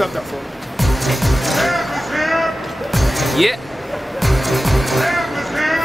grab that phone. Yeah.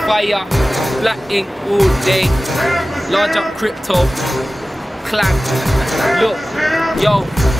Fire, black ink all day. Large up crypto. Clan. Look, yo.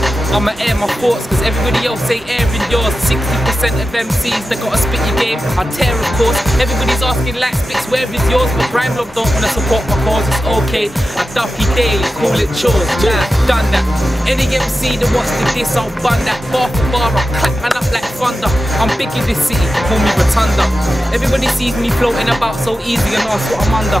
I'ma air my thoughts cause everybody else ain't airing yours. 60% of MCs that gotta spit your game. I tear of course. Everybody's asking like spits where is yours? But Grime Love don't wanna support my cause. It's okay. I duffy daily call it chores. Nah, done that. Any MC that wants to diss I'll bun that. Bar for bar I'll clap man up like thunder. I'm big in this city call me Rotunda. Everybody sees me floating about so easy and ask what I'm under.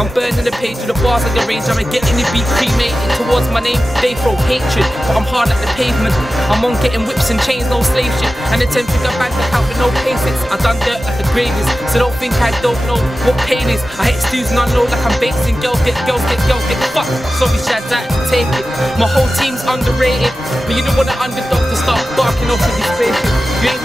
I'm burning the page with the bars like the range I'm getting the beat cremated my name They throw hatred but I'm hard at the pavement. I'm on getting whips and chains, no slave shit. And a 10 figure bank account with no basics. I done dirt like a gravey's, so don't think I don't know what pain is. I hit stews and I know like I'm basing. Girls get girls get girls get fucked. Sorry, Shad, I take it. My whole team's underrated, but you don't want an underdog to start barking off with this spaceship. You ain't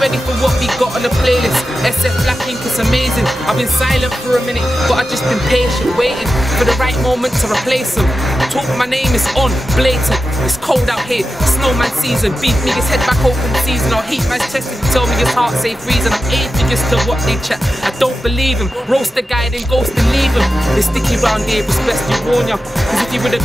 ready for what we got on the playlist. SF Black Ink is amazing. I've been silent for a minute, but I've just been patient, waiting for the right moment to replace them. Talk, my name is on, blatant. It's cold out here, snowman season. Beef niggas head back open season. I'll heat man's chest you tell me his heart safe reason. I'm figures to what they chat. I don't believe him. Roast the guy, then ghost and leave him. They sticky round here, it's best you warn ya. Cause if you were the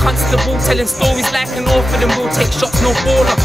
constable telling stories like an orphan, then we'll take shots, no baller.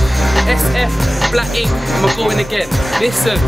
SF, black ink, I'ma go in again. Listen.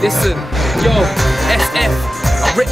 Listen. Yo,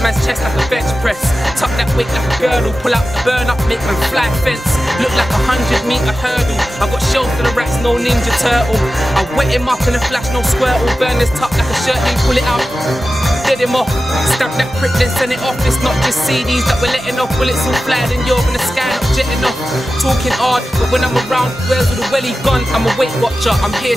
man's chest like a bench press. Tuck that weight like a girdle. Pull out the burn up, make man fly fence. Look like a hundred meter hurdle. I got shells for the rats, no ninja turtle. I wet him up in a flash, no squirtle. Burn this tuck like a shirt, you pull it out dead him off. Stamp that prick, then send it off. It's not just CDs that we're letting off. Bullets all flying and you're in the sky, not jetting off. Talking hard, but when I'm around, where's all the welly gone? I'm a weight watcher, I'm here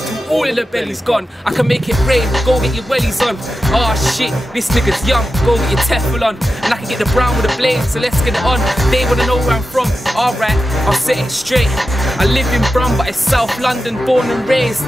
till all of the belly's gone. I can make it rain, go get your wellies on. Ah oh, shit, this nigga's young, go get your Teflon. And I can get the brown with the blade, so let's get it on. They wanna know where I'm from, alright, I'll set it straight. I live in Brum, but it's South London, born and raised.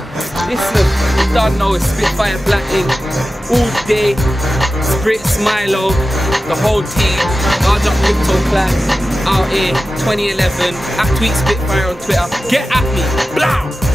Listen, you don't know Spitfire Black Ink all day. Spritz, Milo, the whole team, large up crypto class out here 2011 at tweet Spitfire on Twitter. Get at me, blow!